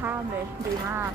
ข้ามเลยดีมาก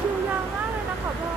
คิวยาวมากเลยนะคะพ่อ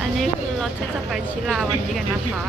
อันนี้คือรถที่จะไปชิลาวันนี้กันนะคะ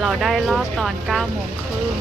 เราได้รอบตอน9โมงครึ่ง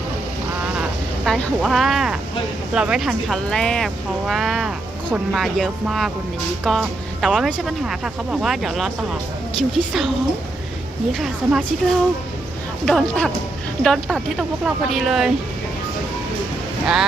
อ่าแต่ว่าเราไม่ทันคันแรก เพราะว่าคนมาเยอะมากวันนี้ก็ แต่ว่าไม่ใช่ปัญหาค่ะ เขาบอกว่าเดี๋ยวรอต่อคิวที่สองนี่ค่ะ สมาชิกเราโดนตัดโดนตัดที่ตรงพวกเราพอดีเลย อ่า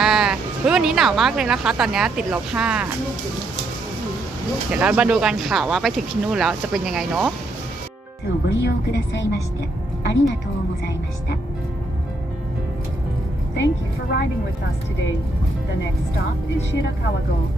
วันนี้หนาวมากเลยนะคะ ตอนนี้ติดลบห้า เดี๋ยวเรามาดูกันค่ะว่าไปถึงที่นู่นแล้วจะเป็นยังไงเนาะ をご利用くださいましてありがとうございました Thank you for riding with us today. The next stop is Shirakawa-go.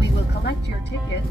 We will collect your tickets.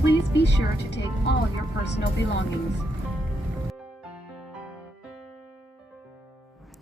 Please be sure to take all your personal belongings.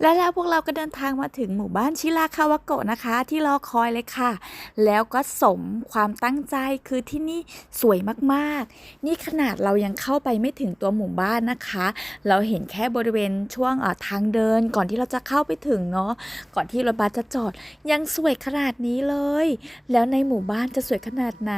และแล้วพวกเราก็เดินทางมาถึงหมู่บ้านชิราคาวะโกะนะคะ ที่รอคอยเลยค่ะ แล้วก็สมความตั้งใจคือที่นี่สวยมากๆ นี่ขนาดเรายังเข้าไปไม่ถึงตัวหมู่บ้านนะคะ เราเห็นแค่บริเวณช่วงอ่อทางเดินก่อนที่เราจะเข้าไปถึงเนาะก่อนที่รถบัสจะจอดยังสวยขนาดนี้เลย แล้วในหมู่บ้านจะสวยขนาดไหน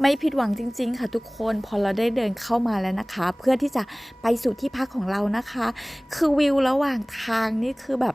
ไม่ผิดหวังจริง ๆ ค่ะทุกคนพอเราได้เดินเข้ามาแล้วนะคะ เพื่อที่จะไปสู่ที่พักของเรานะคะ คือวิวระหว่างทางนี่คือแบบ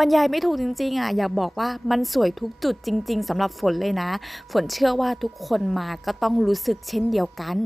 บรรยายไม่ถูกจริงๆอะอยากบอกว่ามันสวยทุกจุดจริง ๆสำหรับฝนเลยนะ ฝนเชื่อว่าทุกคนมาก็ต้องรู้สึกเช่นเดียวกัน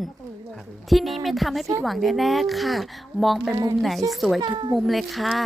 ที่นี่ไม่ทำให้ผิดหวังแน่ๆค่ะ มองไปมุมไหนสวยทุกมุมเลยค่ะ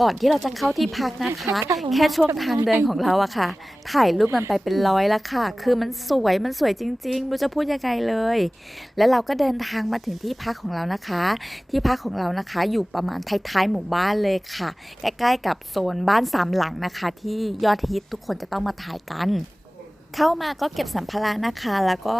ก่อนที่เราจะเข้าที่พักนะคะ แค่ช่วงทางเดินของเราอะค่ะ ถ่ายรูปมันไปเป็นร้อยแล้วค่ะ คือมันสวยมันสวยจริงๆไม่รู้จะพูดยังไงเลย แล้วเราก็เดินทางมาถึงที่พักของเรานะคะ ที่พักของเรานะคะ อยู่ประมาณท้ายๆหมู่บ้านเลยค่ะ ใกล้ๆกับโซนบ้านสามหลังนะคะ ที่ยอดฮิตทุกคนจะต้องมาถ่ายกัน เข้ามาก็เก็บสัมภาระนะคะ แล้วก็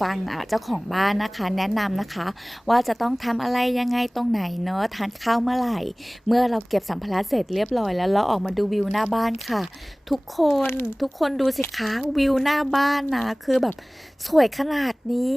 ฟังเจ้าของบ้านนะคะ แนะนำนะคะ ว่าจะต้องทำอะไรยังไงตรงไหนเนอะทานข้าวเมื่อไหร่ เมื่อเราเก็บสัมภาระเสร็จเรียบร้อยแล้วเราออกมาดูวิวหน้าบ้านค่ะ ทุกคนทุกคนดูสิคะวิวหน้าบ้านนะ คือแบบสวยขนาดนี้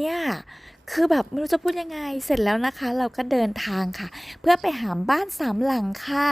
คือแบบไม่รู้จะพูดยังไง เสร็จแล้วนะคะ เราก็เดินทางค่ะ เพื่อไปหาบ้านสามหลังค่ะ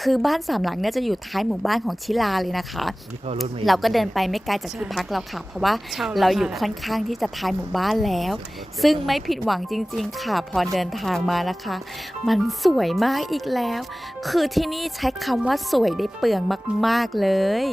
คือบ้านสามหลังเนี่ยจะอยู่ท้ายหมู่บ้านของชิลาเลยนะคะนี่เขารุ่นใหม่เราก็เดินไปไม่ไกลจากที่พักเราค่ะ เพราะว่าเราอยู่ค่อนข้างที่จะท้ายหมู่บ้านแล้ว ซึ่งไม่ผิดหวังจริง ๆ ค่ะ พอเดินทางมานะคะ มันสวยมากอีกแล้ว คือที่นี่ใช้คำว่าสวยได้เปลืองมาก ๆเลย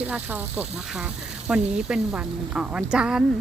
ชิราคาวโกะนะคะ วันนี้เป็นวันอ๋อวันจันทร์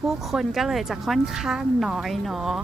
ผู้คนก็เลยจะค่อนข้างน้อยเนาะ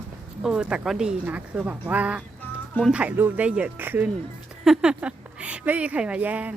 เออแต่ก็ดีนะ คือแบบว่า มุมถ่ายรูปได้เยอะขึ้น ไม่มีใครมาแย่ง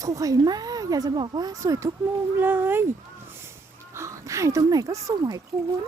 สวยมาก อยากจะบอกว่าสวยทุกมุมเลย ถ่ายตรงไหนก็สวยคุณ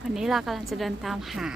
วันนี้เรากำลังจะเดินตามหา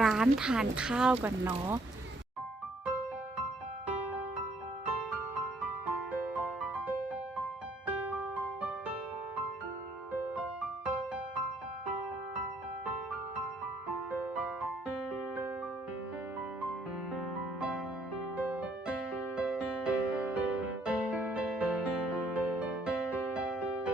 ร้านทานข้าวกันเนาะ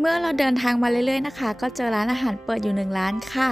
เมื่อเราเดินทางมาเรื่อยๆนะคะ ก็เจอร้านอาหารเปิดอยู่หนึ่งร้านค่ะ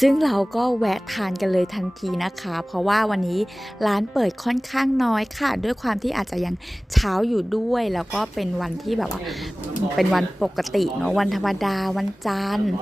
ซึ่งเราก็แวะทานกันเลยทันทีนะคะ เพราะว่าวันนี้ร้านเปิดค่อนข้างน้อยค่ะ ด้วยความที่อาจจะยังเช้าอยู่ด้วย แล้วก็เป็นวันที่แบบว่าเป็นวันปกติเนาะวันธรรมดาวันจันทร์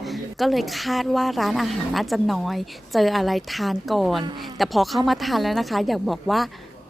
ก็เลยคาดว่าร้านอาหารน่าจะน้อย เจออะไรทานก่อน แต่พอเข้ามาทานแล้วนะคะ อยากบอกว่า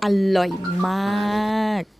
อร่อยมากเปียก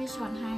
มีช้อนให้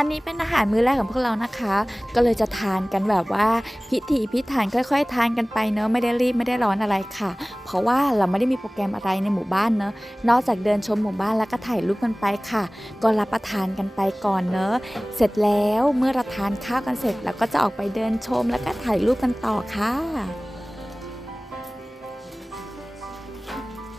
อันนี้เป็นอาหารมื้อแรกของพวกเรานะคะ ก็เลยจะทานกันแบบว่าพิถีพิถันค่อย ๆ ทานกันไปเนอะไม่ได้รีบไม่ได้ร้อนอะไรค่ะ เพราะว่าเราไม่ได้มีโปรแกรมอะไรในหมู่บ้านเนอะนอกจากเดินชมหมู่บ้านแล้วก็ถ่ายรูปกันไปค่ะ ก็รับประทานกันไปก่อนเนอะเสร็จแล้วเมื่อเราทานข้าวกันเสร็จเราก็จะออกไปเดินชมแล้วก็ถ่ายรูปกันต่อค่ะ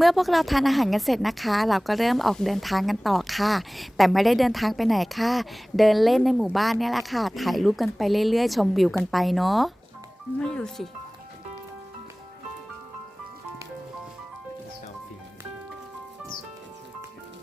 เมื่อพวกเราทานอาหารกันเสร็จนะคะ เราก็เริ่มออกเดินทางกันต่อค่ะ แต่ไม่ได้เดินทางไปไหนค่ะ เดินเล่นในหมู่บ้านเนี่ยแหละค่ะ ถ่ายรูปกันไปเรื่อยๆ ชมวิวกันไปเนาะไม่ดูสิเซลฟี่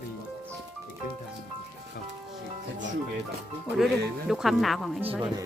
มีอีกครึ่งทางครับโอ้ดูดิดูความหนาของไอ้นี่เขาดิ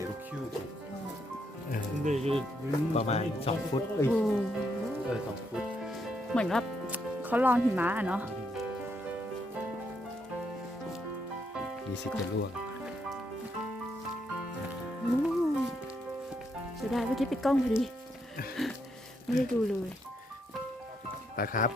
เออประมาณสองฟุตเอ้ยเออสองฟุต เหมือนว่า เขาลองหิมะอะเนาะมีสิทธิ์จะร่วงเสียดายเมื่อกี้ปิดกล้องพอดี ไม่ได้ดูเลยปะครับ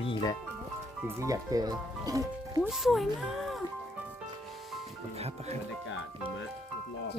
นี่แหละสิ่งที่อยากเจอโอ้ยสวยมากปะครับปะครับบรรยากาศหิมะรอบ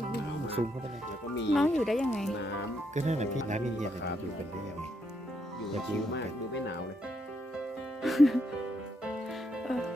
ซูมเข้าไปเลยๆแล้วก็มีน้องอยู่ได้ยังไง น้ก็นั่นแหละพี่น้ำเย็นๆเนี่ยอยู่กันได้ยังไงำอยู่อยากชิลรู้เหมืมาอนกักนดูไม่หนาวเลยเออ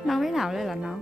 น้องไม่หนาวเลยเหรอน้อง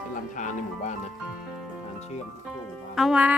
เป็นลำธารในหมู่บ้านนะลำธารเชื่อมทั่วหมู่บ้านเอามา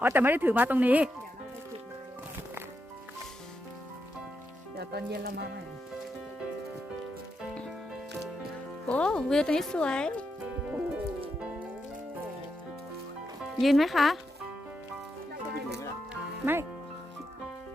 อ๋อแต่ไม่ได้ถือมาตรงนี้ ตอนเย็นเรามาใหม่โอ้วิวตรงนี้สวย ยืนไหมคะ ไม่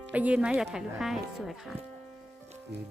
ไปยืนไหมอย่าถ่ายรูปให้ สวยค่ะ ยืน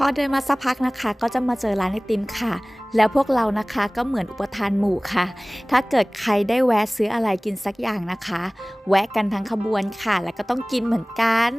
พอเดินมาสักพักนะคะ ก็จะมาเจอร้านไอติมค่ะ แล้วพวกเรานะคะก็เหมือนอุปทานหมู่ค่ะ ถ้าเกิดใครได้แวะซื้ออะไรกินสักอย่างนะคะ แวะกันทั้งขบวนค่ะ แล้วก็ต้องกินเหมือนกัน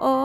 โอ้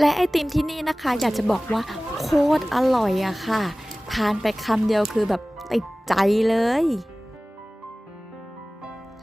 และไอติมที่นี่นะคะ อยากจะบอกว่าโคตรอร่อยอะค่ะ ทานไปคำเดียวคือแบบติดใจเลย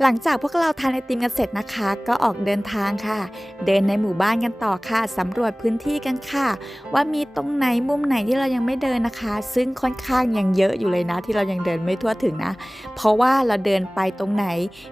หลังจากพวกเราทานไอติมกันเสร็จนะคะ ก็ออกเดินทางค่ะ เดินในหมู่บ้านกันต่อค่ะสำรวจพื้นที่กันค่ะ ว่ามีตรงไหนมุมไหนที่เรายังไม่เดินนะคะ ซึ่งค่อนข้างยังเยอะอยู่เลยนะ ที่เรายังเดินไม่ทั่วถึงนะ เพราะว่าเราเดินไปตรงไหน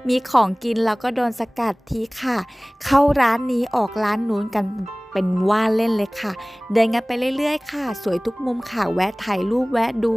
มีของกินเราก็โดนสกัดทีค่ะ เข้าร้านนี้ออกร้านนู้นกันเป็นว่าเล่นเลยค่ะ เดินกันไปเรื่อยๆ ค่ะ สวยทุกมุมค่ะแวะถ่ายรูปแวะดู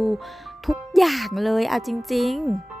ทุกอย่างเลยเอาจริง ๆ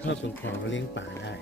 ชอบตรงคลองเขาเลี้ยงปลาได้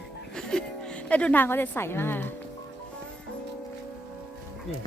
แล้วดูนางเขาจะใสมากเนี่ย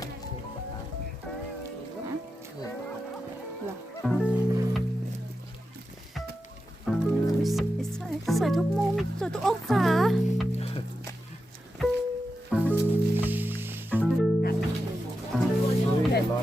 สวยสวยสวยทุกมุม สวยทุกองศา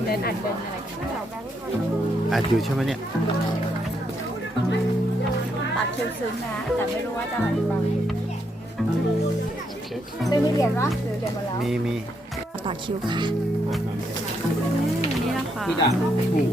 เดินอัดเดินอะไรกันอัดอยู่ใช่ไหมเนี่ยตัด คิวซึ้งนะ แต่ไม่รู้ว่าจะมาหรือเปล่าไม่มีเหรียญวะหรือเหรียญหมดแล้วมีมีต่อคิวค่ะนี่นะคะที่ด่าถูก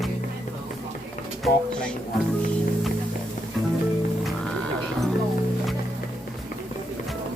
ออกแรงออก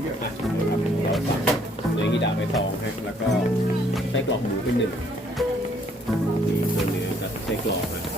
เดี๋ยวสั่งเนื้อกีดาไปสองครับแล้วก็ไส้กรอกหมูไปหนึ่งมีตัวเนื้อกับไส้กรอกนะ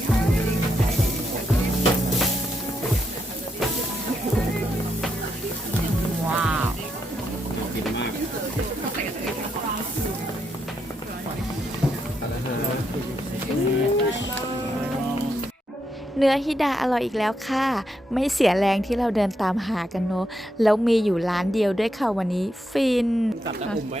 เนื้อฮิดาอร่อยอีกแล้วค่ะ ไม่เสียแรงที่เราเดินตามหากันเนอะแล้วมีอยู่ร้านเดียวด้วยค่ะวันนี้ฟินจับตะอุ่มไว้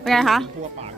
เป็นไงคะทั่วปาก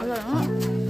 อร่อยมาก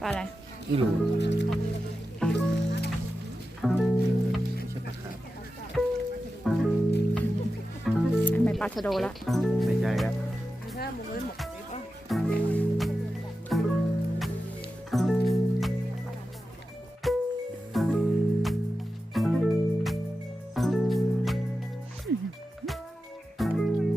ปลาอะไรอีหลูไม่ปลาชะโดละไม่ใช่แล้วโอ้มี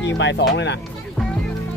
ทีมบ่ายสองเลยนะ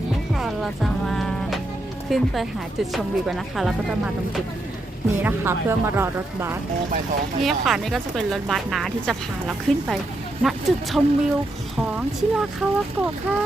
นี่ค่ะเราจะมาขึ้นไปหาจุดชมวิวกันนะคะ แล้วก็จะมาตรงจุดนี้นะคะ เพื่อมารอรถบัสโอ้บ่ายสองนี่ค่ะนี่ก็จะเป็นรถบัสนะที่จะพาเราขึ้นไปณจุดชมวิวของชิราคาวาโกะค่ะ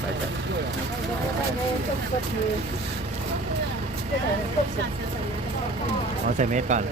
ไปจ้ะเอาใส่เม็ดก่อน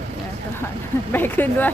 ไปขึ้นด้วย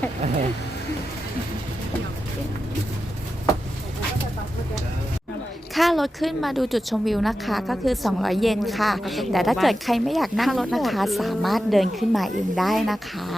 ค่ารถขึ้นมาดูจุดชมวิวนะคะ ก็คือ 200 เยนค่ะ แต่ถ้าเกิดใครไม่อยากนั่งรถนะคะ สามารถเดินขึ้นมาเองได้นะคะ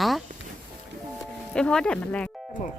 เป็นเพราะว่าแดดมันแรง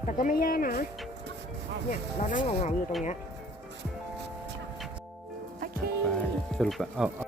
แต่ก็ไม่แย่นะ เนี่ยเรานั่งเหงาๆอยู่ตรงเนี้ย โอเคไปสรุปว่าเอาเอา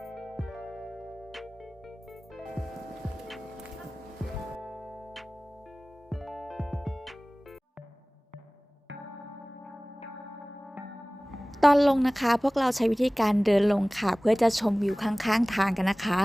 ตอนลงนะคะ พวกเราใช้วิธีการเดินลงค่ะ เพื่อจะชมวิวข้างๆ ทางกันนะคะ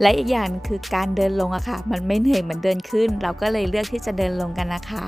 และอีกอย่างคือการเดินลงอะค่ะ มันไม่เหนื่อยเหมือนเดินขึ้น เราก็เลยเลือกที่จะเดินลงกันนะคะ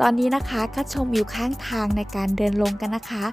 ตอนนี้นะคะก็ชมวิวข้างทางในการเดินลงกันนะคะ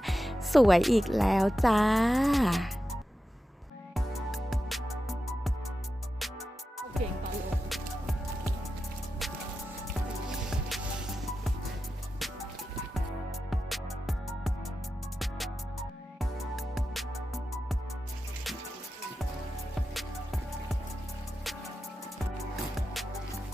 สวยอีกแล้วจ้า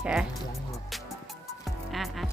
เคอะอะ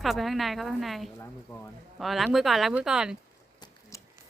เข้าไปข้างในเข้าไปข้างในล้างมือก่อนอ๋อล้างมือก่อนล้างมือก่อน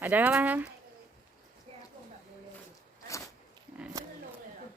อะเดินเข้าไปนะ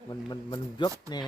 มันมันมันยกแน่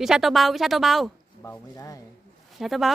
วิชาตัวเบาวิชาตัวเบา เบาไม่ได้วิชาตัวเบา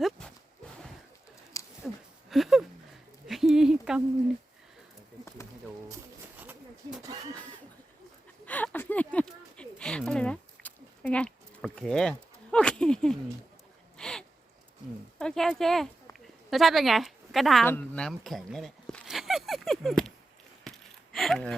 ฮึบกำมือจะชิมให้ดู อะไรนะเป็นไง โอเค โอเคอืมอืมโอเค โอเครสชาติเป็นไง กระดามมันน้ำแข็งไงเนี่ยเออ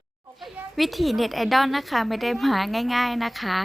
วิถีเน็ตไอดอลนะคะไม่ได้มาง่าย ๆนะคะ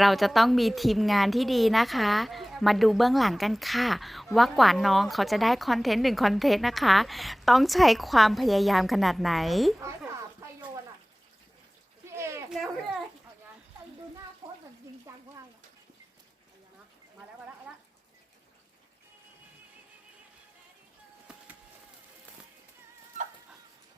เราจะต้องมีทีมงานที่ดีนะคะ มาดูเบื้องหลังกันค่ะ ว่ากว่าน้องเขาจะได้คอนเทนต์หนึ่งคอนเทนต์นะคะ ต้องใช้ความพยายามขนาดไหน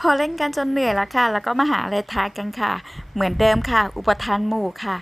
พอเล่นกันจนเหนื่อยแล้วค่ะ แล้วก็มาหาอะไรทานกันค่ะ เหมือนเดิมค่ะ อุปทานหมู่ค่ะ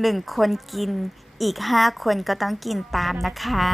หนึ่งคนกินอีกห้าคนก็ต้องกินตามนะคะ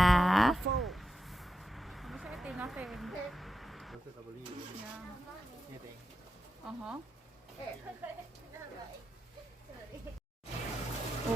โ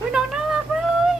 อ้ยน้องน่ารักมากเลย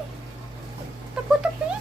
ตะปุตะปิ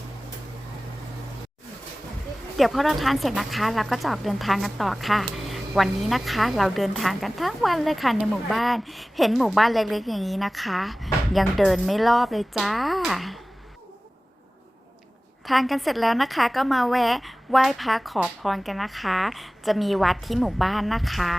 เดี๋ยวพอเราทานเสร็จนะคะ เราก็จะออกเดินทางกันต่อค่ะ วันนี้นะคะ เราเดินทางกันทั้งวันเลยค่ะในหมู่บ้าน เห็นหมู่บ้านเล็กๆอย่างนี้นะคะ ยังเดินไม่รอบเลยจ้า ทานกันเสร็จแล้วนะคะก็มาแวะไหว้พระขอพรกันนะคะ จะมีวัดที่หมู่บ้านนะคะ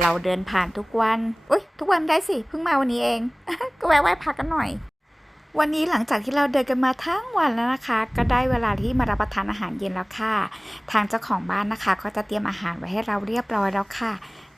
เราเดินผ่านทุกวัน อุ้ยทุกวันได้สิ เพิ่งมาวันนี้เอง ก็แวะไหว้พระกันหน่อย วันนี้หลังจากที่เราเดินกันมาทั้งวันแล้วนะคะ ก็ได้เวลาที่มารับประทานอาหารเย็นแล้วค่ะ ทางเจ้าของบ้านนะคะ ก็จะเตรียมอาหารไว้ให้เราเรียบร้อยแล้วค่ะ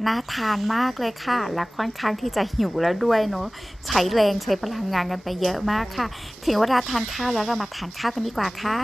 น่าทานมากเลยค่ะ และค่อนข้างที่จะหิวแล้วด้วยเนาะใช้แรงใช้พลังงานกันไปเยอะมากค่ะ ถึงเวลาทานข้าวแล้วเรามาทานข้าวกันดีกว่าค่ะ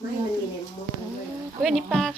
ไม่มันมีในหม้อด้วยเว้ยนี่ปลาพ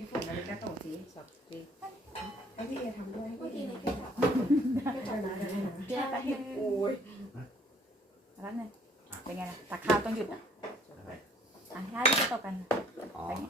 ี่ฝนนาฬิกาโต สีสับสีให้พี่เอทำด้วยให้พี่เอทำได้นะได้นะเจ๊ไปเห็ดโอ้ยแล้วไงเป็นไงล่ะตักข้าวต้องหยุดอะอะให้จะตกกันอ๋อเนี่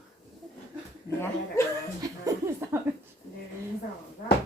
ย หนึ่งสองสาม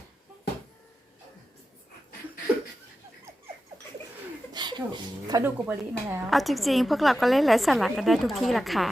เขาดูกูบริมาแล้วเอาจริงๆ พวกเราก็เล่นไร้สาระกันได้ทุกที่ละค่ะ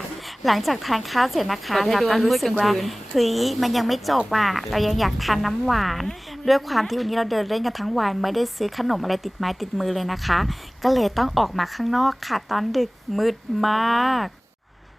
หลังจากทานข้าวเสร็จนะคะขอได้เราดูก็รู้สึกว่ามืดกลางคืนเฮ้ยมันยังไม่จบอะ เรายังอยากทานน้ำหวาน ด้วยความที่วันนี้เราเดินเล่นกันทั้งวันไม่ได้ซื้อขนมอะไรติดไม้ติดมือเลยนะคะ ก็เลยต้องออกมาข้างนอกค่ะ ตอนดึกมืดมาก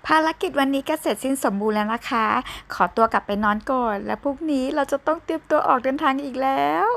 ภารกิจวันนี้ก็เสร็จสิ้นสมบูรณ์แล้วนะคะ ขอตัวกลับไปนอนก่อน และพรุ่งนี้เราจะต้องเตรียมตัวออกเดินทางอีกแล้ว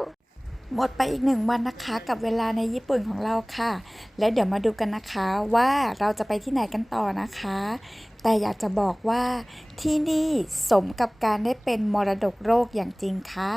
หมดไปอีกหนึ่งวันนะคะกับเวลาในญี่ปุ่นของเราค่ะ แล้วเดี๋ยวมาดูกันนะคะว่าเราจะไปที่ไหนกันต่อนะคะ แต่อยากจะบอกว่าที่นี่สมกับการได้เป็นมรดกโลกอย่างจริงค่ะ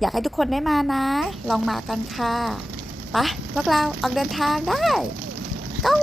อยากให้ทุกคนได้มานะ ลองมากันค่ะไปะพวกเราออกเดินทางได้ go